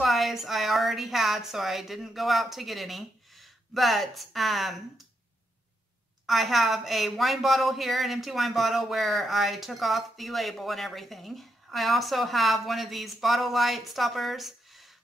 I already had, so I didn't go out to get any. But um, I have a wine bottle here, an empty wine bottle where I took off the label and everything. I also have one of these bottle light stoppers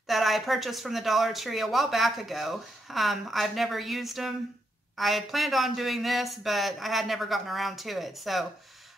that I purchased from the Dollar Tree a while back ago. Um, I've never used them. I had planned on doing this, but I had never gotten around to it. So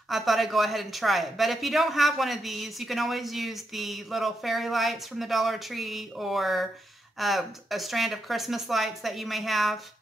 I thought I'd go ahead and try it. But if you don't have one of these, you can always use the little fairy lights from the Dollar Tree or uh, a strand of Christmas lights that you may have.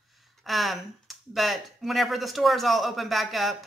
Um, but whenever the stores all open back up,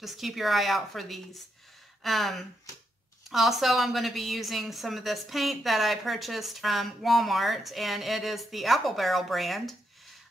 just keep your eye out for these. Um, also, I'm going to be using some of this paint that I purchased from Walmart, and it is the Apple Barrel brand.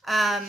Um,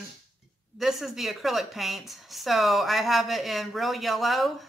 this is the acrylic paint, so I have it in real yellow.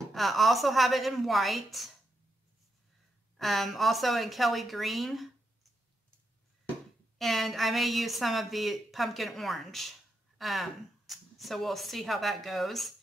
Uh, also have it in white. Um, also in Kelly green. And I may use some of the pumpkin orange. Um, so we'll see how that goes.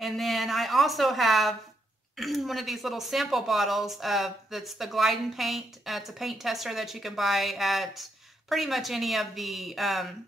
And then I also have one of these little sample bottles of that's the Glidden paint. Uh, it's a paint tester that you can buy at pretty much any of the um,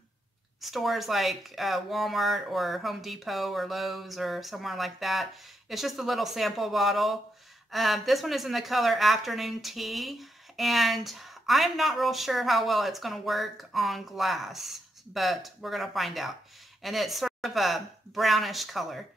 stores like uh, Walmart or Home Depot or Lowe's or somewhere like that. It's just a little sample bottle. Um, this one is in the color Afternoon Tea and I'm not real sure how well it's going to work on glass, but we're going to find out. And it's sort of a brownish color.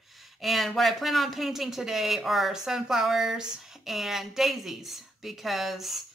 And what I plan on painting today are sunflowers and daisies because,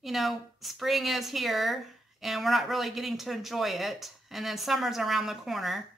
you know, spring is here and we're not really getting to enjoy it. And then summer's around the corner.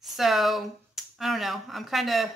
So, I don't know. I'm kind of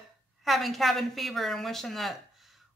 having cabin fever and wishing that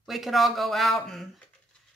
we could all go out and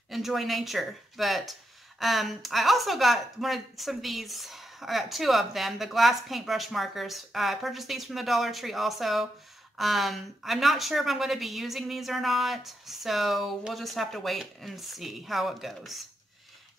enjoy nature. But um, I also got one of some of these, I got two of them, the glass paintbrush markers. I purchased these from the Dollar Tree also. Um, I'm not sure if I'm going to be using these or not, so we'll just have to wait and see how it goes.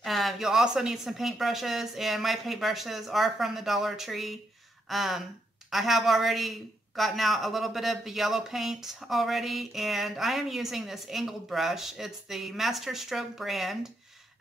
Um, you'll also need some paintbrushes, and my paintbrushes are from the Dollar Tree. Um, I have already gotten out a little bit of the yellow paint already, and I am using this angled brush. It's the Master Stroke brand,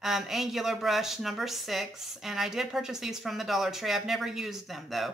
um, angular brush number six, and I did purchase these from the Dollar Tree. I've never used them, though.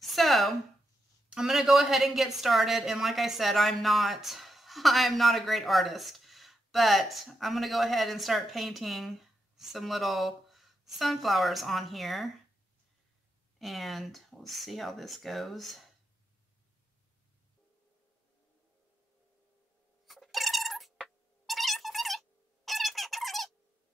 So, I'm going to go ahead and get started. And like I said, I'm not, I'm not a great artist, but I'm going to go ahead and start painting some little sunflowers on here. And we'll see how this goes.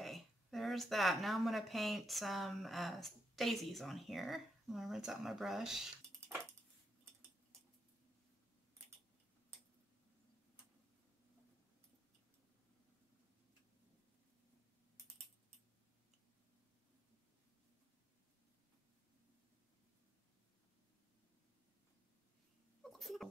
Okay, there's that. Now I'm going to paint some uh, daisies on here. I'm going to rinse out my brush.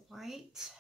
White.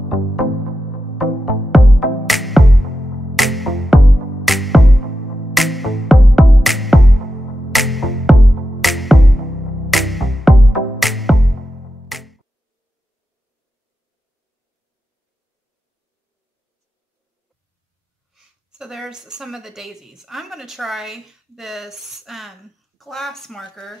There's some of the daisies. I'm going to try this um, glass marker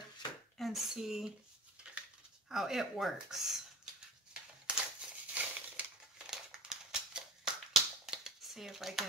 and see how it works. See if I can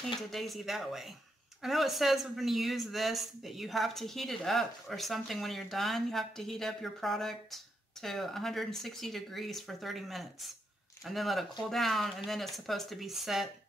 paint a daisy that way. I know it says when you use this that you have to heat it up or something when you're done. You have to heat up your product to 160 degrees for 30 minutes and then let it cool down and then it's supposed to be set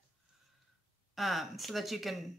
um, so that you can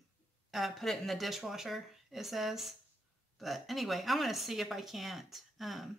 uh, put it in the dishwasher, it says. But anyway, I'm going to see if I can't um,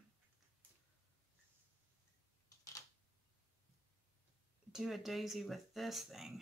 do a daisy with this thing.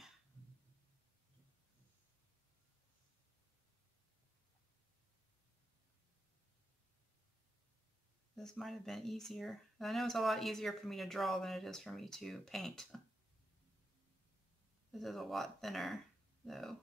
This might have been easier. I know it's a lot easier for me to draw than it is for me to paint. This is a lot thinner though.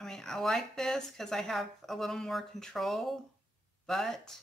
I mean, I like this because I have a little more control but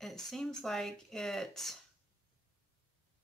it seems like it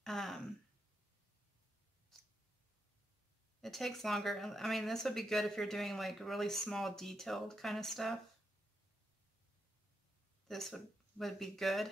um, it takes longer. I mean, this would be good if you're doing like really small detailed kind of stuff. This would, would be good.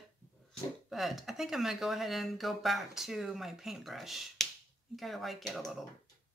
But I think I'm going to go ahead and go back to my paintbrush. I think I like it a little,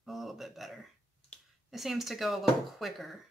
a little bit better. It seems to go a little quicker.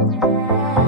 Okay,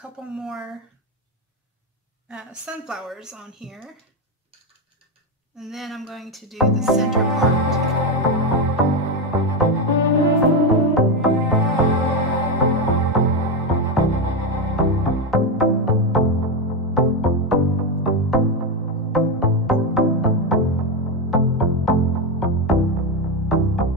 couple more uh, sunflowers on here. And then I'm going to do the center part.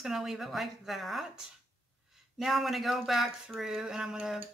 Just going to leave it like that. Now I'm going to go back through and I'm going to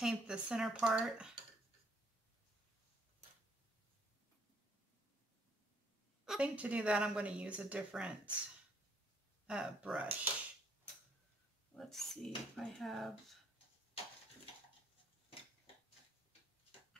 paint the center part. I think to do that I'm going to use a different uh, brush. Let's see if I have...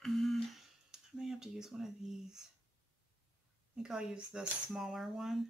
Mm, I may have to use one of these. I think I'll use the smaller one.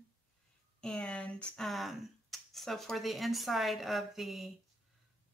And um, so for the inside of the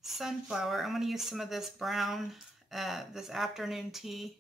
sunflower, I'm going to use some of this brown, uh, this afternoon tea.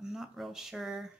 I'm not real sure.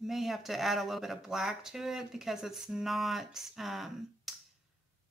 May have to add a little bit of black to it because it's not, um,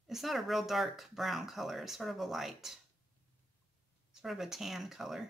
it's not a real dark brown color. It's sort of a light, sort of a tan color.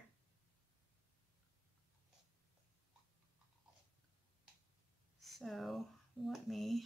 So let me,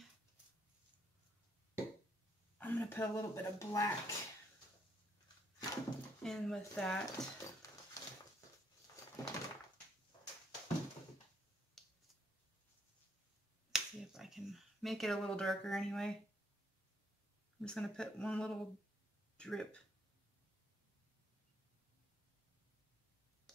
I'm going to put a little bit of black in with that. See if I can make it a little darker anyway. I'm just going to put one little drip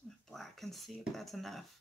of black and see if that's enough.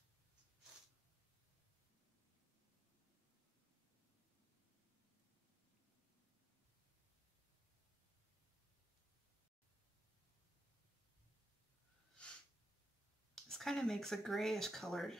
Kind of makes a grayish color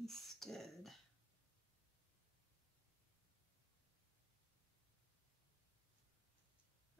instead.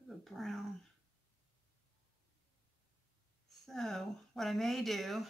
of a brown. So what I may do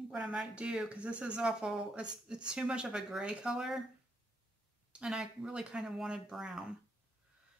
think what I might do, because this is awful, it's, it's too much of a gray color, and I really kind of wanted brown.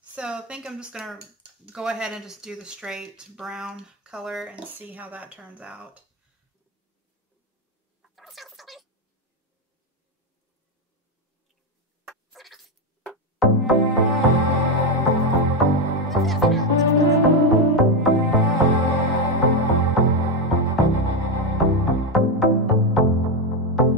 So I think I'm just going to go ahead and just do the straight brown color and see how that turns out.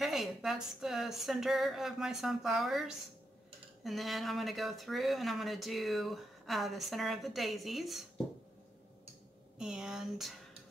Okay, that's the center of my sunflowers. And then I'm going to go through and I'm going to do uh, the center of the daisies. And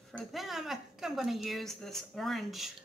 for them, I think I'm going to use this orange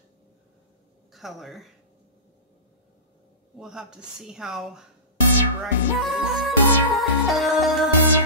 color. We'll have to see how bright it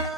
is.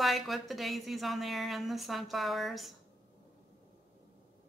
Like with the daisies on there and the sunflowers.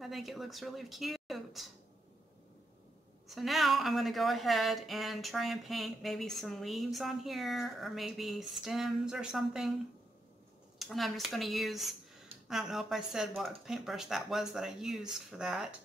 I think it looks really cute. So now I'm going to go ahead and try and paint maybe some leaves on here or maybe stems or something. And I'm just going to use, I don't know if I said what paintbrush that was that I used for that,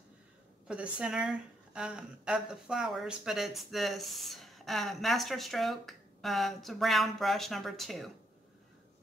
for the center um, of the flowers, but it's this uh, Master Stroke. Uh, it's a round brush number two.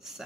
So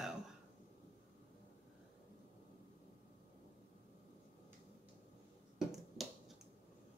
I'm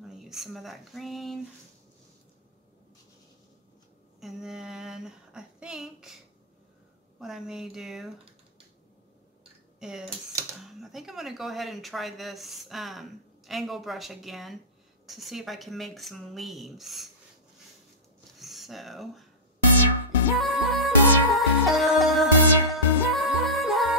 going to use some of that green. And then I think what I may do is, um, I think I'm going to go ahead and try this um, angle brush again to see if I can make some leaves so.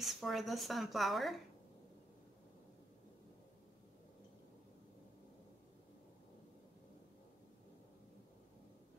Leaves for the sunflower.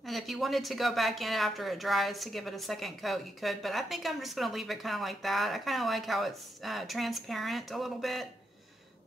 And if you wanted to go back in after it dries to give it a second coat, you could. But I think I'm just going to leave it kind of like that. I kind of like how it's uh, transparent a little bit.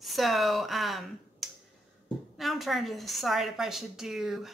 So um, now I'm trying to decide if I should do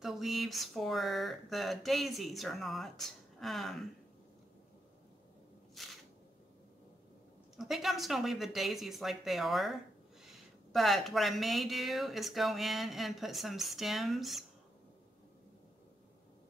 the leaves for the daisies or not. Um, I think I'm just going to leave the daisies like they are. But what I may do is go in and put some stems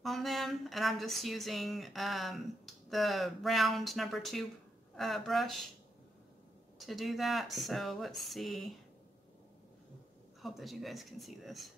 on them. And I'm just using um, the round number two uh, brush to do that. So let's see. Hope that you guys can see this.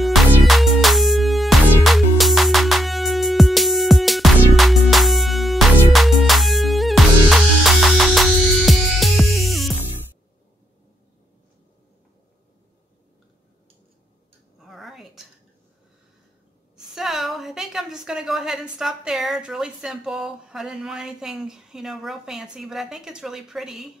I didn't want anything, you know, real fancy, but I think it's really pretty.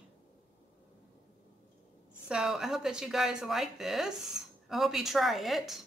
So I hope that you guys like this. I hope you try it.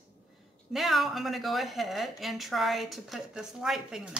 Now I'm going to go ahead and try to put this light thing in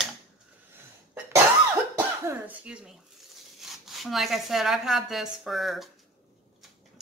there. Excuse me. And like I said, I've had this for,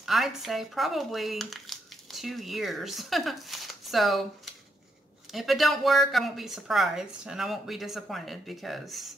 I'd say probably two years. so if it don't work, I won't be surprised and I won't be disappointed because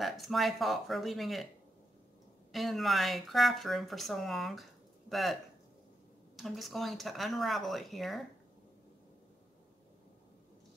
that's my fault for leaving it in my craft room for so long, but I'm just going to unravel it here.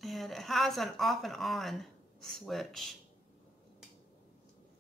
And it has an off and on switch.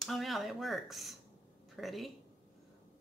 Oh yeah, it works. Pretty.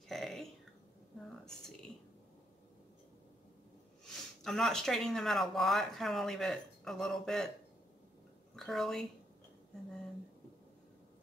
Okay. Now let's see. I'm not straightening them out a lot. I kind of want to leave it a little bit curly. And then,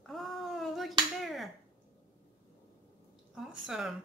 oh, looky there. Awesome.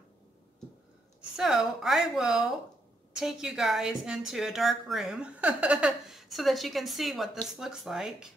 So I will take you guys into a dark room so that you can see what this looks like.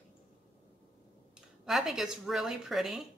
I think it's really pretty.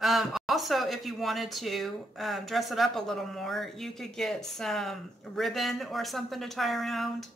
Um, also, if you wanted to um, dress it up a little more, you could get some ribbon or something to tie around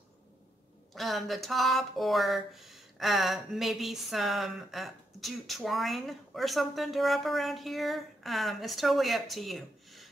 um, the top or uh, maybe some uh, jute twine or something to wrap around here. Um, it's totally up to you.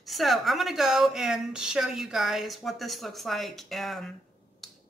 So I'm going to go and show you guys what this looks like um,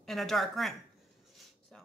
in a dark room. So,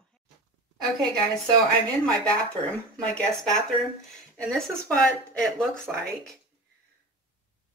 okay guys, so I'm in my bathroom, my guest bathroom, and this is what it looks like.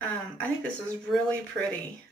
Um, I think this is really pretty.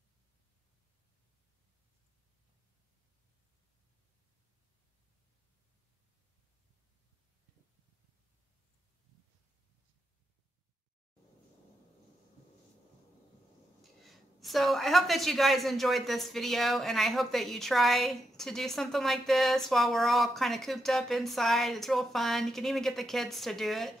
So I hope that you guys enjoyed this video and I hope that you try to do something like this while we're all kind of cooped up inside. It's real fun. You can even get the kids to do it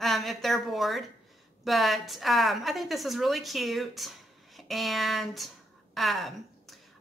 um, if they're bored. But um, I think this is really cute and um,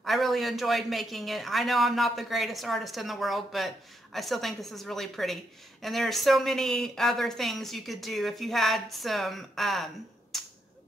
I really enjoyed making it. I know I'm not the greatest artist in the world, but I still think this is really pretty. And there are so many other things you could do if you had some um,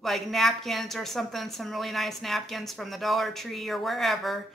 like napkins or something, some really nice napkins from the Dollar Tree or wherever,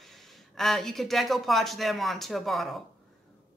uh, you could decoupage them onto a bottle.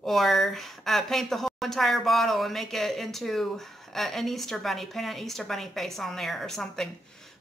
Or uh, paint the whole entire bottle and make it into uh, an Easter bunny, paint an Easter bunny face on there or something.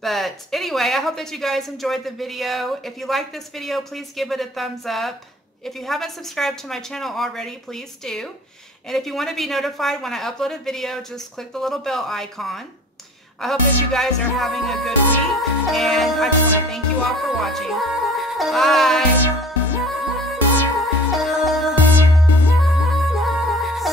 But anyway, I hope that you guys enjoyed the video. If you like this video, please give it a thumbs up. If you haven't subscribed to my channel already, please do. And if you want to be notified when I upload a video, just click the little bell icon. I hope that you guys are having a good week, and I just want to thank you all for watching. Bye!